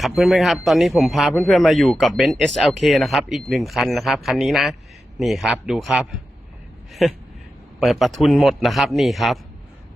ครับเพื่อนๆครับ ตอนนี้ผมพาเพื่อนๆมาอยู่กับเบนซ์ SLK นะครับ อีกหนึ่งคันนะครับ คันนี้นะ นี่ครับดูครับ เปิดประทุนหมดนะครับ นี่ครับ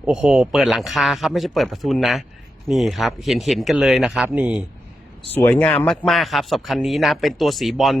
โอ้โห เปิดหลังคาครับ ไม่ใช่เปิดประทุนนะ นี่ครับ เห็นเห็นกันเลยนะครับ นี่ สวยงามมากๆครับสำหรับคันนี้นะ เป็นตัวสีบอล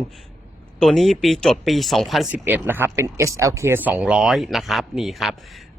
ตัวนี้ปีจดปี 2011 นะครับ เป็น SLK 200 นะครับ นี่ครับ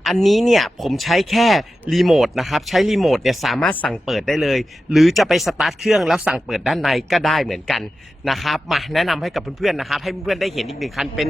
อันนี้เนี่ยผมใช้แค่รีโมทนะครับ ใช้รีโมทเนี่ยสามารถสั่งเปิดได้เลย หรือจะไปสตาร์ทเครื่องแล้วสั่งเปิดด้านในก็ได้เหมือนกันนะครับ มาแนะนำให้กับเพื่อนๆนะครับ ให้เพื่อนๆได้เห็นอีกหนึ่งคันเป็น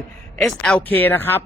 SLK นะครับ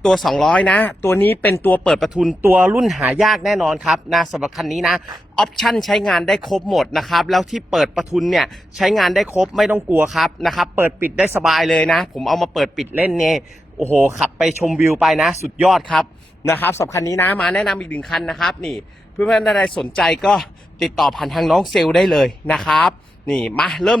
ตัว 200 นะ ตัวนี้เป็นตัวเปิดประทุนตัวรุ่นหายากแน่นอนครับนะสำหรับคันนี้นะออปชั่นใช้งานได้ครบหมดนะครับ แล้วที่เปิดประทุนเนี่ยใช้งานได้ครบไม่ต้องกลัวครับนะครับ เปิดปิดได้สบายเลยนะ ผมเอามาเปิดปิดเล่นเนี่ย โอ้โห ขับไปชมวิวไปนะ สุดยอดครับนะครับสำหรับคันนี้นะมาแนะนำอีกหนึ่งคันนะครับ นี่เพื่อนๆท่านใดสนใจก็ติดต่อผ่านทางน้องเซลได้เลยนะครับ นี่มาเริ่ม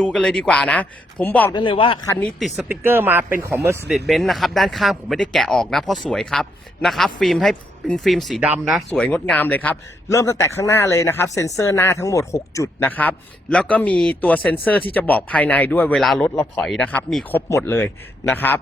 ดูกันเลยดีกว่านะ ผมบอกได้เลยว่าคันนี้ติดสติกเกอร์มาเป็นของ Mercedes-Benz นะครับ ด้านข้างผมไม่ได้แกะออกนะ เพราะสวยครับนะครับฟิล์มให้เป็นฟิล์มสีดำนะ สวยงดงามเลยครับ เริ่มตั้งแต่ข้างหน้าเลยนะครับ เซ็นเซอร์หน้าทั้งหมด 6 จุดนะครับ แล้วก็มีตัวเซ็นเซอร์ที่จะบอกภายในด้วยเวลารถเราถอยนะครับ มีครบหมดเลยนะครับ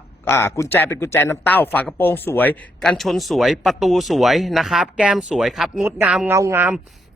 กุญแจเป็นกุญแจน้ำเต้า ฝากระโปรงสวย กันชนสวย ประตูสวยนะครับ แก้มสวยครับ งดงามเงางาม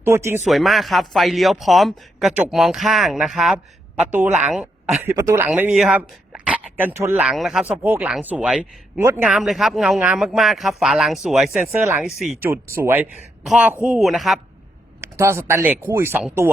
ตัวจริงสวยมากครับ ไฟเลี้ยวพร้อม กระจกมองข้างนะครับ ประตูหลัง ประตูหลังไม่มีครับ กันชนหลังนะครับ สะโพกหลังสวย งดงามเลยครับ เงางามมากๆครับ ฝาหลังสวย เซ็นเซอร์หลังอีก4จุดสวย ข้อคู่นะครับท่อสแตนเลสคู่อีกสองตัว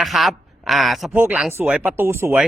นะครับ อ่าสะโพกหลังสวยประตูสวย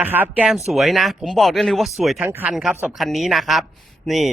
นะครับ แก้มสวยนะ ผมบอกได้เลยว่าสวยทั้งคันครับสำหรับคันนี้นะครับ นี่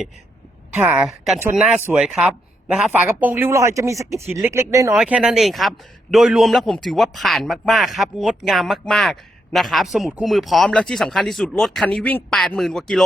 ค่ะกันชนหน้าสวยครับนะครับฝากระโปรงริ้วรอยจะมีสะกิดหินเล็กๆน้อยๆแค่นั้นเองครับ โดยรวมแล้วผมถือว่าผ่านมากๆครับ งดงามมากๆนะครับ สมุดคู่มือพร้อมแล้วที่สำคัญที่สุดรถคันนี้วิ่ง 80,000 กว่ากิโล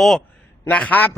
นะครับ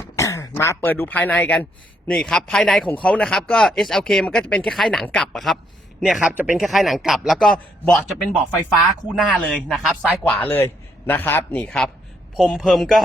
มาเปิดดูภายในกันนี่ครับภายในของเขานะครับก็ SLK มันก็จะเป็นคล้ายๆหนังกลับอะครับ เนี่ยครับจะเป็นคล้ายๆหนังกลับ แล้วก็เบาะจะเป็นเบาะไฟฟ้าคู่หน้าเลยนะครับ ซ้ายขวาเลยนะครับ นี่ครับพรมเพิ่มก็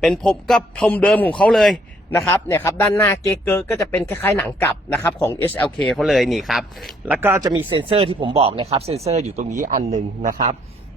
เป็นพรมก็พรมเดิมของเขาเลยนะครับเนี่ยครับด้านหน้าเกเกอร์ก็จะเป็นคล้ายๆหนังกลับนะครับของ SLK เขาเลยนี่ครับแล้วก็จะมีเซ็นเซอร์ที่ผมบอกนะครับเซ็นเซอร์อยู่ตรงนี้อันหนึ่งนะครับ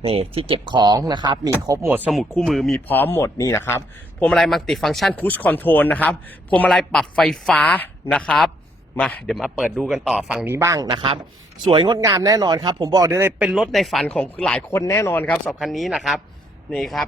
นี่ที่เก็บของนะครับมีครบหมดสมุดคู่มือมีพร้อมหมดนี่นะครับพวงมาลัยมัลติฟังก์ชันพุชคอนโทรลนะครับพวงมาลัยปรับไฟฟ้านะครับ มาเดี๋ยวมาเปิดดูกันต่อฝั่งนี้บ้างนะครับ สวยงดงามแน่นอนครับ ผมบอกได้เลยเป็นรถในฝันของหลายคนแน่นอนครับสำหรับคันนี้นะครับ นี่ครับ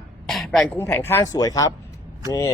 แบ่งกุ้งแผงข้างสวยครับ นี่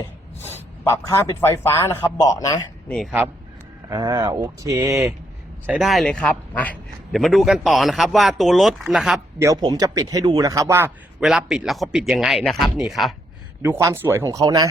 ปรับข้างเป็นไฟฟ้านะครับ เบาะนะ นี่ครับอ่าโอเคใช้ได้เลยครับอะเดี๋ยวมาดูกันต่อนะครับว่าตัวรถนะครับ เดี๋ยวผมจะปิดให้ดูนะครับว่าเวลาปิดแล้วเขาปิดยังไงนะครับ นี่ครับ ดูความสวยของเขานะ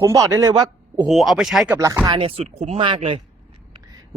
ผมบอกได้เลยว่าโอ้โหเอาไปใช้กับราคาเนี่ยสุดคุ้มมากเลย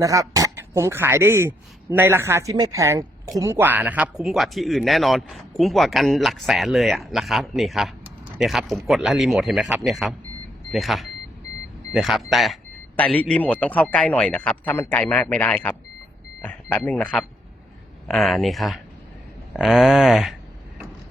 นะครับ ผมขายได้ในราคาที่ไม่แพงคุ้มกว่านะครับ คุ้มกว่าที่อื่นแน่นอน คุ้มกว่ากันหลักแสนเลยอะนะครับ นี่ครับเนี่ยครับ ผมกดแล้วรีโมทเห็นไหมครับเนี่ยครับเนี่ยครับเนี่ยครับ แต่แต่รีโมทต้องเข้าใกล้หน่อยนะครับ ถ้ามันไกลมากไม่ได้ครับแป๊บนึงนะครับ อ่านี่ค่ะอ่า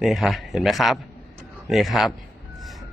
นี่ค่ะ เห็นไหมครับ นี่ครับ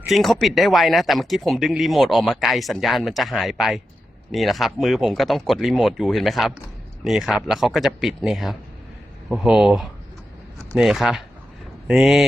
จริงเขาปิดได้ไวนะ แต่เมื่อกี้ผมดึงรีโมทออกมาไกลสัญญาณมันจะหายไป นี่นะครับ มือผมก็ต้องกดรีโมทอยู่เห็นไหมครับ นี่ครับ แล้วเขาก็จะปิดนี่ครับ โอ้โห นี่ครับ นี่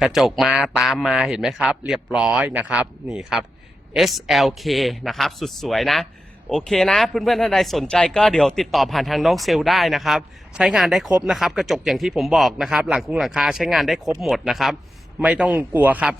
กระจกมาตามมาเห็นไหมครับ เรียบร้อยนะครับ นี่ครับ SLK นะครับ สุดสวยนะ โอเคนะ เพื่อนๆท่านใดสนใจก็เดี๋ยวติดต่อผ่านทางน้องเซลลได้นะครับ ใช้งานได้ครบนะครับ กระจกอย่างที่ผมบอกนะครับ หลังคุ้งหลังคาใช้งานได้ครบหมดนะครับ ไม่ต้องกลัวครับ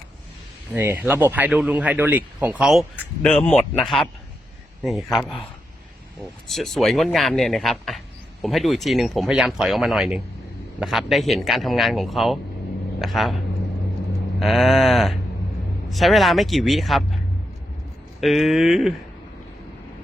นี่ระบบไฮโดรลุงไฮโดรลิกของเขาเดิมหมดนะครับ นี่ครับโอ้สวยงดงามเนี่ยนะครับอะผมให้ดูอีกทีหนึ่งผมพยายามถอยออกมาหน่อยหนึ่งนะครับ ได้เห็นการทำงานของเขานะครับอ่าใช้เวลาไม่กี่วิครับเออ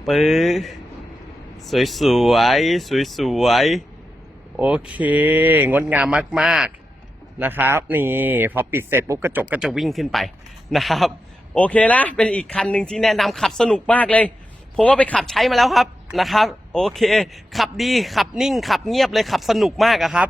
ปื้อสวยสวยสวยสวยโอเค งดงามมากๆนะครับ นี่พอปิดเสร็จปุ๊บกระจกก็จะวิ่งขึ้นไปนะครับ โอเคนะ เป็นอีกคันหนึ่งที่แนะนำขับสนุกมากเลย ผมว่าไปขับใช้มาแล้วครับนะครับ โอเค ขับดีขับนิ่ง ขับเงียบเลยขับสนุกมากอะครับ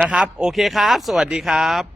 นะครับ โอเคครับ สวัสดีครับ